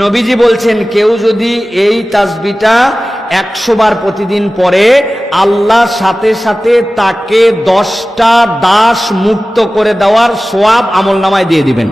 নবীজি বলছেন, কেউ যদি এই তাসবিটা একশো বার প্রতিদিন পরে আল্লাহ সাথে সাথে তাকে দশটা দাস মুক্ত করে দেওয়ার সোয়াব আমল নামায় দিয়ে দিবেন।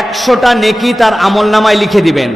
একশোটা নেকি তার আমল নামায় লিখে দিবেন।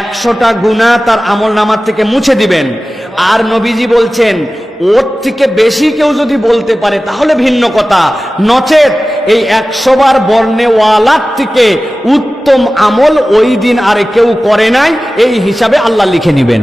একশোটা গুণা তার আমল নামার থেকে মুছে দিবেন। আর নবীজি বলছেন, ওর থেকে বেশি কেউ যদি বলতে পারে, তাহলে ভিন্ন কথা। নচেত এই একশো বার বর্ণেওয়ালার থেকে উত্তম আমল ওই দিন আর কেউ করে নাই, এই হিসাবে আল্লাহ লিখে নিবেন।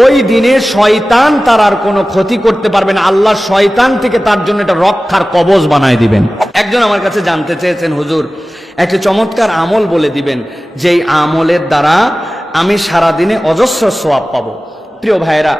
ওই দিনে শয়তান তার আর কোনো ক্ষতি করতে পারবে না। আল্লাহ শয়তান থেকে তার জন্য এটা রক্ষার কবজ বানায় দিবেন। একজন আমার কাছে জানতে চেয়েছেন, হুজুর, একটা চমৎকার আমল বলে দিবেন, যেই আমলের দ্বারা আমি সারাদিনে অজস্র সোয়াব পাবো। প্রিয় ভাইয়েরা,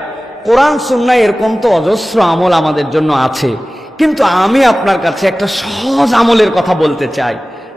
কোরআন সুন্নায় এরকম তো অজস্র আমল আমাদের জন্য আছে। কিন্তু আমি আপনার কাছে একটা সহজ আমলের কথা বলতে চাই।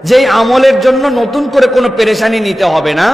যেই আমলের জন্য নতুন করে কোনো পেরেশানি নিতে হবে না।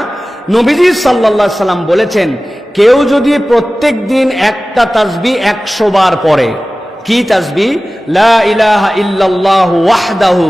নবীজি আলাইহি সাল্লাম বলেছেন, কেউ যদি প্রত্যেক দিন একটা তাজবি একশো বার পড়ে, কি তাজবি লা ইলাহা ইল্লাল্লাহু ওয়াহদাহু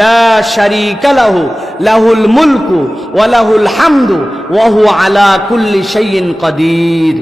লা শারীকা লাহু, লাহুল মুলকু ওয়া হামদু ওয়া হুয়া আলা কুল্লি শাইইন কাদির।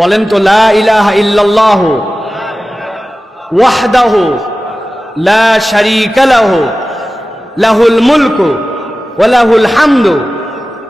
বলেন তো, লা ইলাহা ইল্লাল্লাহু ওয়াহদাহু লা শারীকা লাহু লাহুল মুলকু ওয়া লাহুল হামদু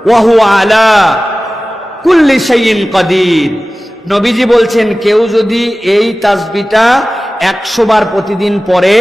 ওয়া হুয়া আলা কুল্লি শাইইন কাদির। নবীজি বলছেন, কেউ যদি এই তাসবিটা একশো বার প্রতিদিন পরে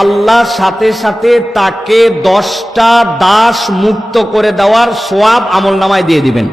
আল্লাহ সাথে সাথে তাকে দশটা দাস মুক্ত করে দেওয়ার সোয়াব আমল নামায় দিয়ে দিবেন।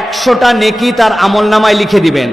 একশোটা নেকি তার আমল নামায় লিখে দিবেন।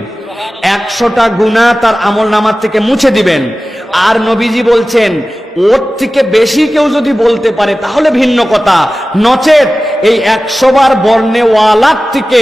একশোটা গুণা তার আমল নামার থেকে মুছে দিবেন। আর নবীজি বলছেন ওর থেকে বেশি কেউ যদি বলতে পারে, তাহলে ভিন্ন কথা। নচেত এই একশো বার বর্ণেওয়ালার থেকে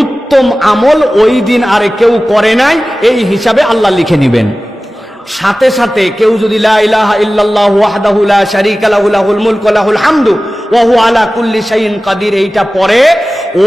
উত্তম আমল ওই দিন আরে কেউ করে নাই, এই হিসাবে আল্লাহ লিখে নিবেন। সাথে সাথে কেউ যদি কাদির, এইটা পরে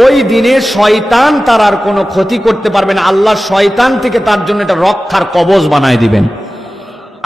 ওই দিনে শয়তান তার আর কোনো ক্ষতি করতে পারবে না। আল্লাহ শয়তান থেকে তার জন্য এটা রক্ষার কবজ বানায় দিবেন।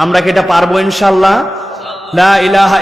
আমরা কি এটা পারব ইনশাল্লাহ লা ইলাহা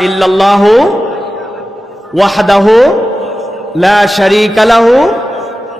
লা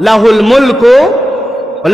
লাহুল মুলকু,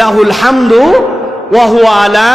লাহুল হামদু আলা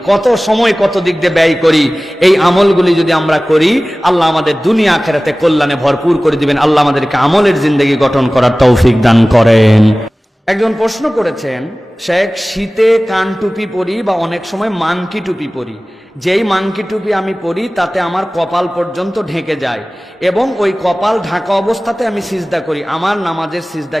কত সময় কত দিক দিয়ে ব্যয় করি, এই আমলগুলি যদি আমরা করি, আল্লাহ আমাদের দুনিয়া আখেরাতে কল্যাণে ভরপুর করে দিবেন। আল্লাহ আমাদেরকে আমলের জিন্দগি গঠন করার তৌফিক দান করেন। একজন প্রশ্ন করেছেন, শেখ, শীতে কান টুপি পরি বা অনেক সময় মাংকি টুপি পরি। যেই মাংকি টুপি আমি পরি, তাতে আমার কপাল পর্যন্ত ঢেকে যায় এবং ওই কপাল ঢাকা অবস্থাতে আমি সিজদা করি। আমার নামাজের সিজদা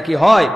কি হয়?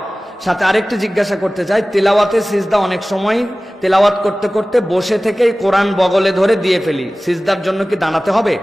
সাথে আরেকটি জিজ্ঞাসা করতে চাই তেলাওয়াতে সিজদা অনেক সময় তেলাওয়াত করতে করতে বসে থেকেই কোরআন বগলে ধরে দিয়ে ফেলি। সিজদার জন্য কি দাঁড়াতে হবে?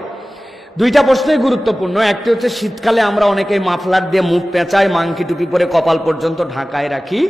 দুইটা প্রশ্নই গুরুত্বপূর্ণ। একটি হচ্ছে, শীতকালে আমরা অনেকেই মাফলার দিয়ে মুখ পেঁচাই, মাংকি টুপি পরে কপাল পর্যন্ত ঢাকায় রাখি।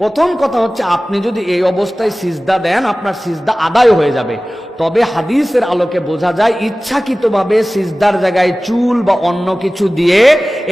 প্রথম কথা হচ্ছে, আপনি যদি এই অবস্থায় সিজদা দেন, আপনার সিজদা আদায় হয়ে যাবে। তবে হাদিসের আলোকে বোঝা যায়, ইচ্ছাকৃতভাবে সিজদার জায়গায় চুল বা অন্য কিছু দিয়ে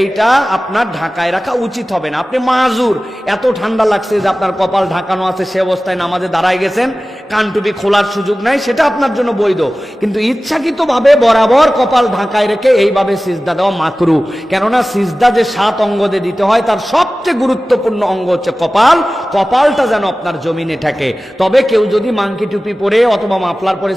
এইটা আপনার ঢাকায় রাখা উচিত হবে না। আপনি মাজুর, এত ঠান্ডা লাগছে যে আপনার কপাল ঢাকানো আছে, সে অবস্থায় নামাজে দাঁড়ায় গেছেন কানটুপি খোলার সুযোগ নাই, সেটা আপনার জন্য বৈধ। কিন্তু ইচ্ছাকৃতভাবে বরাবর কপাল ঢাকায় রেখে এইভাবে সিজদা দেওয়া মাকরু। কেননা সিজদা যে সাত অঙ্গ দিয়ে দিতে হয়, তার সবচেয়ে গুরুত্বপূর্ণ অঙ্গ হচ্ছে কপাল। কপালটা যেন আপনার জমিনে থাকে তবে কেউ যদি মাংকি টুপি পরে অথবা মাফলার পরে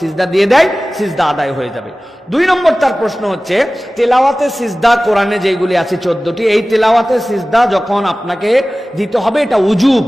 সিজদা দিয়ে দেয়, সিজদা আদায় হয়ে যাবে। দুই নম্বর তার প্রশ্ন হচ্ছে, তেলাওয়াতে সিজদা কোরআনে যেগুলি আছে চোদ্দটি, এই তেলাওয়াতে সিজদা যখন আপনাকে দিতে হবে, এটা উজুব।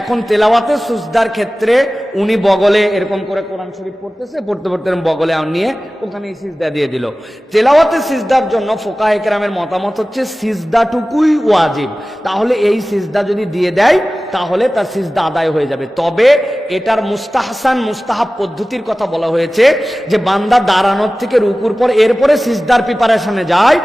এখন তেলাওয়াতে সুজদার ক্ষেত্রে উনি বগলে এরকম করে কোরআন শরীফ পড়তেছে, পড়তে পড়তে বগলে নিয়ে ওখানে সিজদা দিয়ে দিল। তেলাওয়াতে সিজদার জন্য ফোকা একরামের মতামত হচ্ছে সিজদাটুকুই ওয়াজিব। তাহলে এই সিজদা যদি দিয়ে দেয়, তাহলে তার সিজদা আদায় হয়ে যাবে। তবে এটার মুস্তাহসান, মুস্তাহাব পদ্ধতির কথা বলা হয়েছে যে বান্দা দাঁড়ানোর থেকে রুকুর পর, এরপরে সিজদার প্রিপারেশনে যায়,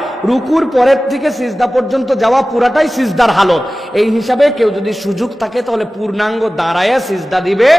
রুকুর পরের থেকে সিজদা পর্যন্ত যাওয়া পুরাটাই সিজদার হালত। এই হিসাবে কেউ যদি সুযোগ থাকে, তাহলে পূর্ণাঙ্গ দাঁড়ায় সিজদা দিবে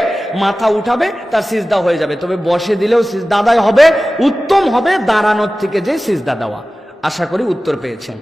মাথা উঠাবে, তার সিজদা হয়ে যাবে। তবে বসে দিলেও সিজদা আদায় হবে, উত্তম হবে দাঁড়ানোর থেকে যে সিজদা দেওয়া। আশা করি উত্তর পেয়েছেন।